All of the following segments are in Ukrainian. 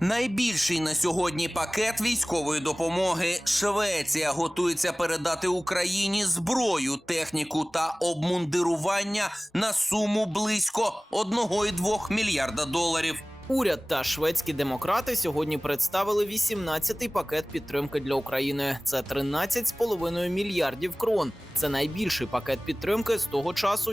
Найбільший на сьогодні пакет військової допомоги. Швеція готується передати Україні зброю, техніку та обмундирування на суму близько 1,2 мільярда доларів. Уряд та шведські демократи сьогодні представили 18-й пакет підтримки для України. Це 13,5 мільярдів крон. Це найбільший пакет підтримки з того часу,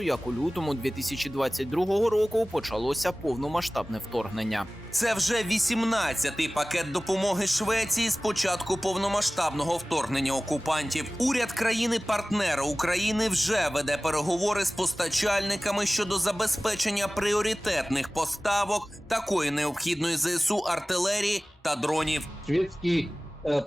як у лютому 2022 року почалося повномасштабне вторгнення. Це вже 18-й пакет допомоги Швеції з початку повномасштабного вторгнення окупантів. Уряд країни-партнера України вже веде переговори з постачальниками щодо забезпечення пріоритетних поставок такої необхідної ЗСУ артилерії та дронів. Шведский э,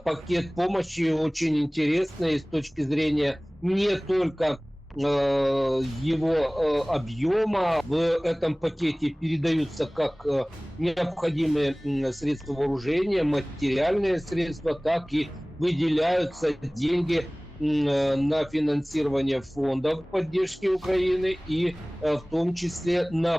пакет помощи очень интересный с точки зрения не только э, его э, объема. В этом пакете передаются как э, необходимые м, средства вооружения, материальные средства, так и выделяются деньги м, э, на финансирование фондов поддержки Украины и э, в том числе на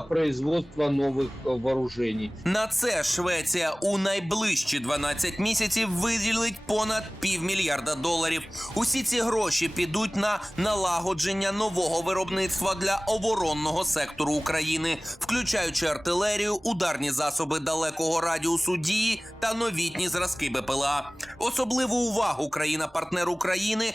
производство новых э, вооружений. На це Швеція у найближчі 12 місяців виділить понад півмільярда доларів. Усі ці гроші підуть на налагодження нового виробництва для оборонного сектору України, включаючи артилерію, ударні засоби далекого радіусу дії та новітні зразки БПЛА. Особливу увагу країна-партнер України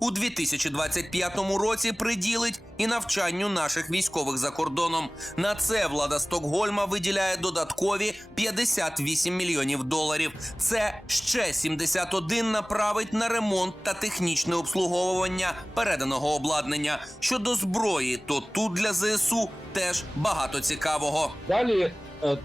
у 2025 році приділить і навчанню наших військових за кордоном. На це влада Стокгольма виділяє додаткові 58 мільйонів доларів. Це ще 71 направить на ремонт та технічне обслуговування переданого обладнання. Щодо зброї, то тут для ЗСУ теж багато цікавого. Далее э,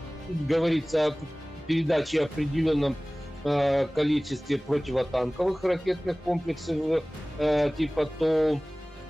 говорится о передаче определенном э, количестве противотанковых ракетных комплексов э, типа ТОУ.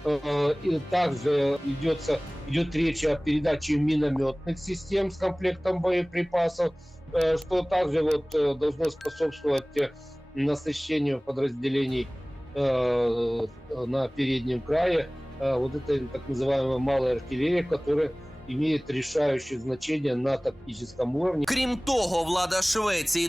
Э, и также идется, идет речь о передаче минометных систем с комплектом боеприпасов, э, что также вот, э, должно способствовать э, насыщению подразделений э, на переднем крае э, вот этой так называемой малой артиллерии, которая имеет решающее значение на тактическом уровне. Крім того, влада Швеції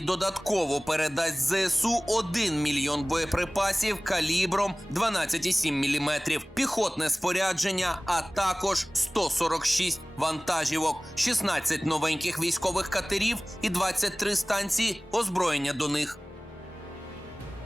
додатково передасть ЗСУ 1 мільйон боєприпасів калібром 12,7 мм, піхотне спорядження, а також 146 вантажівок, 16 новеньких військових катерів і 23 станції озброєння до них.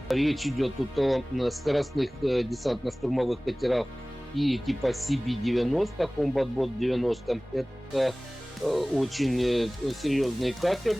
Речь идет тут о м, скоростных э, десантно-штурмовых катерах и типа CB-90, Combat Bot 90. Это э, очень э, серьезный катер,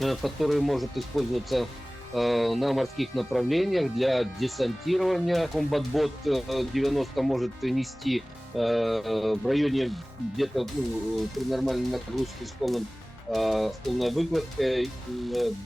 э, который может использоваться на морских направлениях для десантирования. Э, 90 может нести в районе где-то ну, при нормальной нагрузке с полной выкладкой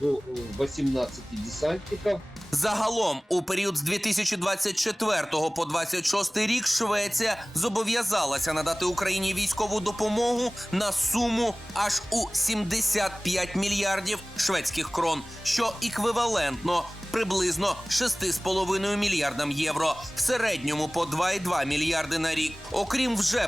до 18 десантников. Загалом, у період з 2024 по 26 рік Швеція зобов'язалася надати Україні військову допомогу на суму аж у 75 мільярдів шведських крон, що еквівалентно приблизно 6,5 мільярдам євро, в середньому по 2,2 мільярди на рік. Окрім вже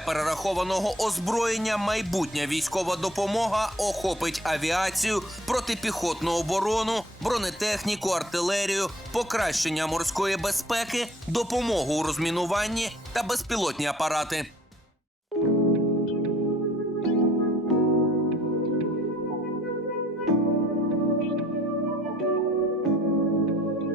перерахованого озброєння, майбутня військова допомога охопить авіацію, протипіхотну оборону, бронетехніку, артилерію, покращення морської безпеки, допомогу у розмінуванні та безпілотні апарати.